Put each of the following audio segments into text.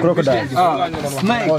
Crocodile. Oh.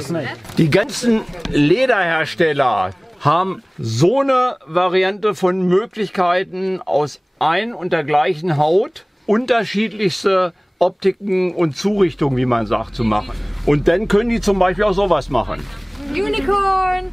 Die ganzen Lederhersteller haben so eine Variante von Möglichkeiten aus ein und der gleichen Haut unterschiedlichste Optiken und Zurichtungen, wie man sagt, zu machen. Und dann können die zum Beispiel auch sowas machen. Unicorn!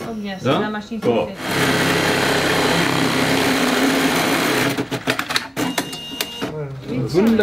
oh yes, Ja? la machine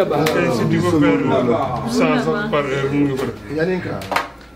So.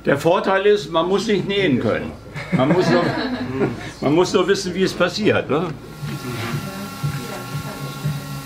Der Vorteil ist, man muss nicht nähen können. Man muss nur, man muss nur wissen, wie es passiert. Ne?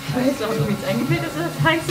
Ich weiß auch nicht, wie es eingefällt ist, das heißt.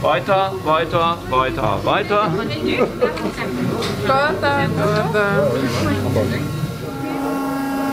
Weiter, weiter, weiter, weiter.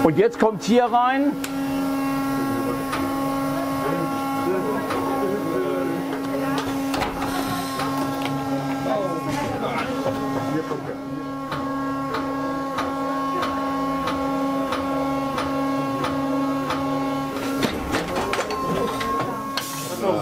Und jetzt kommt hier rein.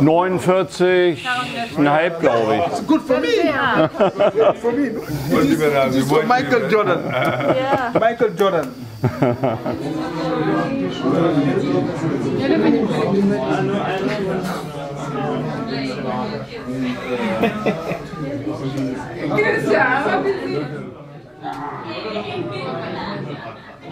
Neunundvierzig,5 glaube ich. Good for me. for me. This Michael Jordan. Michael Jordan. Я люблю не